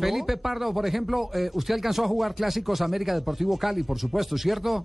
Felipe Pardo, por ejemplo, eh, usted alcanzó a jugar clásicos América Deportivo Cali, por supuesto, ¿cierto?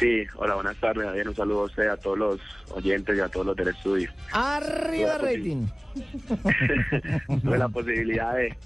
Sí, hola, buenas tardes. Javier. Un saludo a usted, a todos los oyentes y a todos los del estudio. Arriba rating. Tuve la posibilidad de,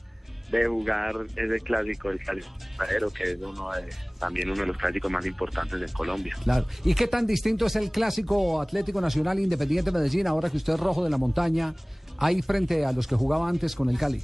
de jugar ese clásico, el Madero, que es uno de, también uno de los clásicos más importantes en Colombia. Claro. ¿Y qué tan distinto es el clásico Atlético Nacional Independiente Medellín ahora que usted es rojo de la montaña, ahí frente a los que jugaba antes con el Cali?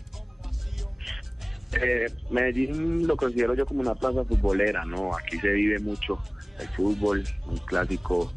Eh, Medellín lo considero yo como una plaza futbolera, ¿no? Aquí se vive mucho el fútbol, un clásico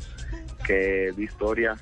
que de historia,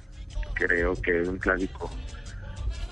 creo que es un clásico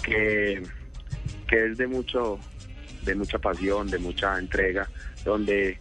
que, que es de mucho, de mucha pasión, de mucha entrega, donde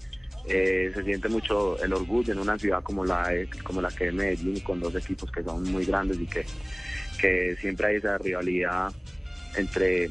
eh, se siente mucho el orgullo en una ciudad como la como la que es Medellín, con dos equipos que son muy grandes y que, que siempre hay esa rivalidad entre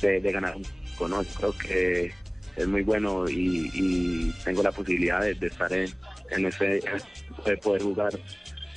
de, de ganar conozco, creo que es muy bueno y, tengo la posibilidad de, estar en, en, ese, de poder jugar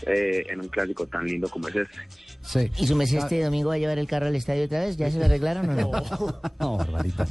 eh, en un clásico tan lindo como es este. Sí. ¿Y su mes este domingo va a llevar el carro al estadio otra vez? ¿Ya se lo arreglaron o no? No, barbarita.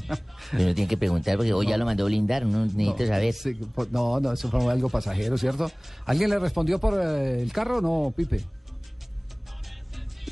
Pero tiene que preguntar porque hoy ya lo mandó blindar, uno necesita saber. no, no, eso fue algo pasajero, ¿cierto? ¿Alguien le respondió por eh, el carro o no, Pipe?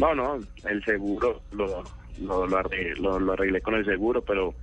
No, no, el seguro lo, lo, lo, arreglé, lo, arreglé con el seguro, pero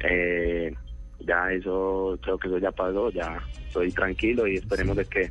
eh, ya eso, creo que eso ya pasó, ya estoy tranquilo y esperemos de que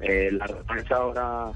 eh, la respuesta ahora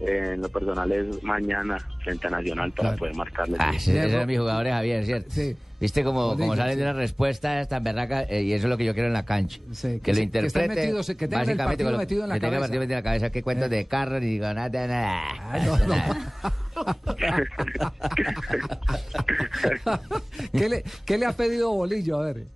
eh, en lo personal es mañana frente a Nacional para poder marcarle. Ah, esos mis jugadores, Javier, ¿cierto? Sí. Viste como, como salen de una respuesta tan berraca eh, y eso es lo que yo quiero en la cancha. que, lo interprete. Que, metido, que tenga el partido metido en la que cabeza. Tenga el partido metido en la cabeza. Que cuentos de carro y digo nada, nada. Ah, no, no. ¿Qué, le, ¿Qué le ha pedido Bolillo? A ver.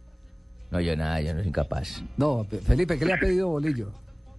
No, yo nada, yo no soy incapaz. No, Felipe, ¿qué le ha pedido Bolillo?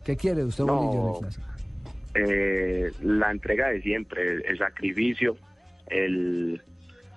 ¿Qué quiere usted, Bolillo, eh, la entrega de siempre, el, sacrificio, el,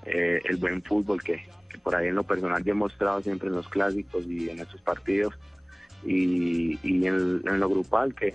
eh, el buen fútbol que, por ahí en lo personal yo he mostrado siempre en los clásicos y en estos partidos y, y en, lo grupal que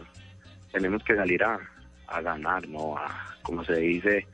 tenemos que salir a, a ganar, ¿no? A, como se dice,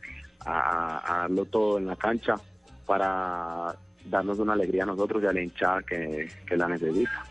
a, a, darlo todo en la cancha para darnos una alegría a nosotros y a la hinchada que, que la necesita.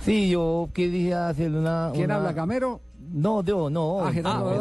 Sí, yo quería hacerle una... ¿Quién habla, Camero? No, yo, no. Ah, ah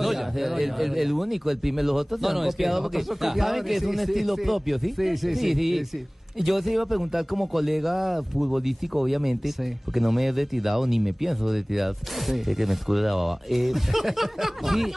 el, único, el primer, los otros no, no, copiado porque saben que es un estilo propio, ¿sí? Sí, sí, sí. sí, Yo se iba a preguntar como colega futbolístico, obviamente, porque no me he retirado ni me pienso retirar, sí. que me escude la baba. Eh, sí,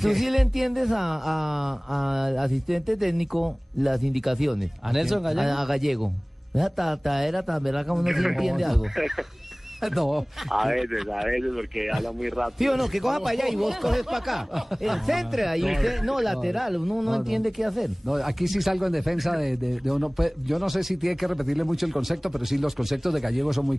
¿Tú sí le entiendes a, asistente técnico las indicaciones? ¿A Nelson Gallego? A, Gallego. Esa era tan verdad que uno sí entiende algo. No. A veces, a veces, porque habla muy rápido. Sí o no, que coja para allá y vos coges para acá. El centro, ahí usted, no, lateral, uno no, entiende qué hacer. No, aquí sí salgo en defensa de, de, uno. Pues, yo no sé si tiene que repetirle mucho el concepto, pero sí los conceptos de Gallego son muy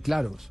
claros.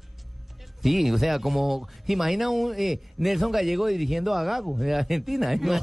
Sí, o sea, como imagina un eh, Nelson Gallego dirigiendo a Gago de Argentina. no,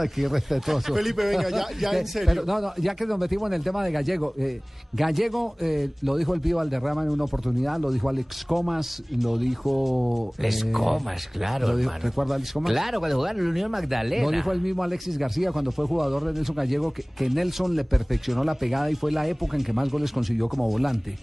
Aquí respetuoso. Felipe, venga, ya, ya en serio. no, no, ya que nos metimos en el tema de Gallego, eh, Gallego eh, lo dijo el Pío Valderrama en una oportunidad, lo dijo Alex Comas, lo dijo. Alex Comas, claro. ¿Recuerda Alex Comas? Claro, cuando jugaron en la Unión Magdalena. Lo dijo el mismo Alexis García cuando fue jugador de Nelson Gallego, que, que Nelson le perfeccionó la pegada y fue la época en que más goles consiguió como volante.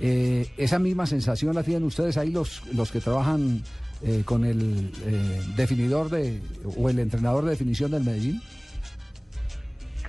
Eh, ¿Esa misma sensación la tienen ustedes ahí los, los que trabajan eh, con el eh, definidor de o el entrenador de definición del Medellín?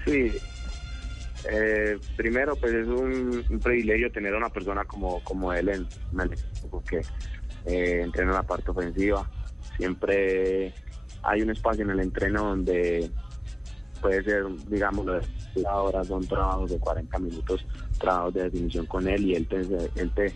Sí. primero, pues es un, privilegio tener a una persona como, como él en, Medellín, porque entrena la parte ofensiva. Siempre hay un espacio en el entreno donde puede ser, digamos, la hora son trabajos de 40 minutos, trabajos de definición con él y él te, él te,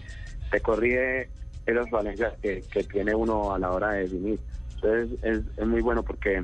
te corrige esas falencias que, tiene uno a la hora de definir. Entonces es, es muy bueno porque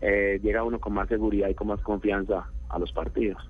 eh, llega uno con más seguridad y con más confianza a los partidos.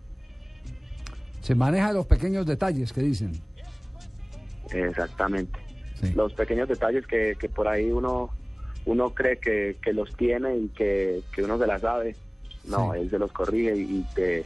Se maneja los pequeños detalles que dicen. Exactamente. Los pequeños detalles que, que por ahí uno uno cree que, que los tiene y que, que uno se las sabe no, él se los corrige y te,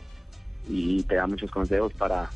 y te da muchos consejos para,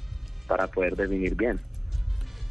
para poder definir bien.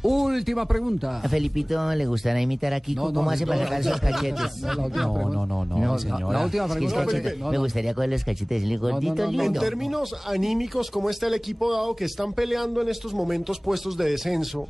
Última pregunta. A Felipito le gustará imitar aquí cómo hace para sacar sus cachetes. No, no, no, no, señora. La última pregunta. me gustaría coger los cachetes y le gordito lindo. En términos anímicos, ¿cómo está el equipo dado que están peleando en estos momentos puestos de descenso?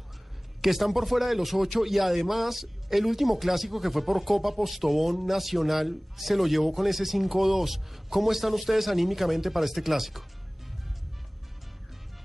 Que están por fuera de los ocho y además el último clásico que fue por Copa Postobón Nacional se lo llevó con ese 5-2. ¿Cómo están ustedes anímicamente para este clásico?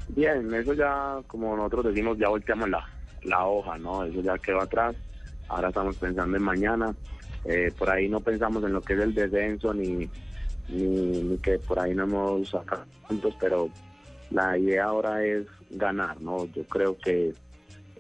Bien, eso ya, como nosotros decimos, ya volteamos la, la hoja, ¿no? Eso ya quedó atrás. Ahora estamos pensando en mañana. Eh, por ahí no pensamos en lo que es el descenso ni, ni, que por ahí no hemos sacado puntos, pero la idea ahora es ganar, ¿no? Yo creo que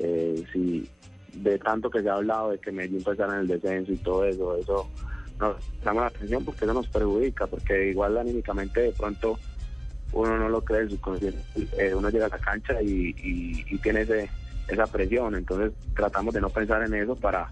eh, si de tanto que se ha hablado de que Medellín estar en el descenso y todo eso, eso nos llama la atención porque eso nos perjudica, porque igual anímicamente de pronto uno no lo cree eh, uno llega a la cancha y, y, tiene ese, esa presión, entonces tratamos de no pensar en eso para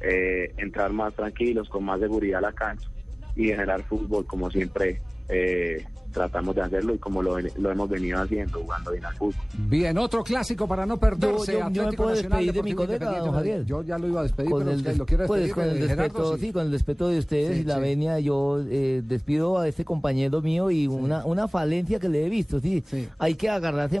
eh, entrar más tranquilos, con más seguridad a la cancha y generar fútbol como siempre eh, tratamos de hacerlo y como lo, hemos venido haciendo, jugando bien al fútbol. Bien, otro clásico para no perderse. Yo, yo, me puedo despedir de mi colega, don Javier. Yo ya lo iba a despedir, con pero el, lo quiero pues, con el respeto, sí. con el respeto de ustedes y la venia, yo eh, despido a este compañero mío y una, una falencia que le he visto, sí. Hay que agarrarse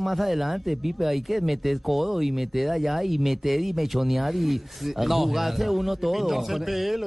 más adelante, Pipe, hay que meter codo y meter allá y meter y mechonear y jugarse uno todo.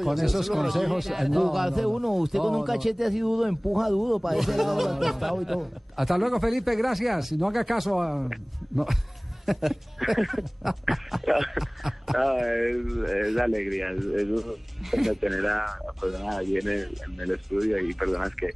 Con, esos consejos. jugarse uno, usted con un cachete así duro empuja duro para ese lado hasta luego, Felipe, gracias. No haga caso a... No. es, alegría, es, tener a, personas ahí en el, estudio y personas que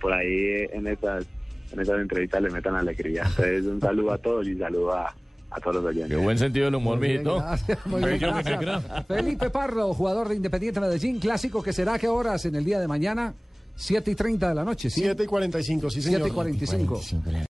por ahí en esas, en esas entrevistas le metan alegría. Entonces, un saludo a todos y saludo a, todos los oyentes. Qué buen sentido del humor, mijito. Felipe Pardo, jugador de Independiente Medellín, clásico que será qué horas en el día de mañana. 7 y 30 de la noche, ¿sí? 7 y 45, sí, señor. 7 y 45.